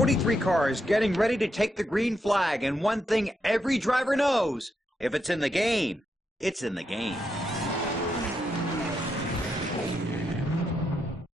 43 cars getting ready to take the green flag, and one thing every driver knows if it's in the game, it's in the game.